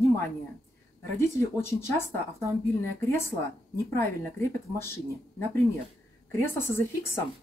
Внимание! Родители очень часто автомобильное кресло неправильно крепят в машине. Например, кресло с изофиксом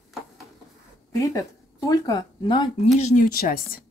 крепят только на нижнюю часть.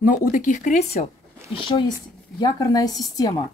Но у таких кресел еще есть якорная система,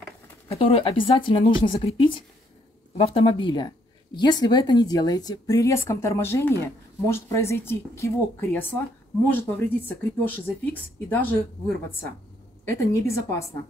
которую обязательно нужно закрепить в автомобиле. Если вы это не делаете, при резком торможении может произойти кивок кресла, может повредиться крепеж изофикс и даже вырваться. Это небезопасно.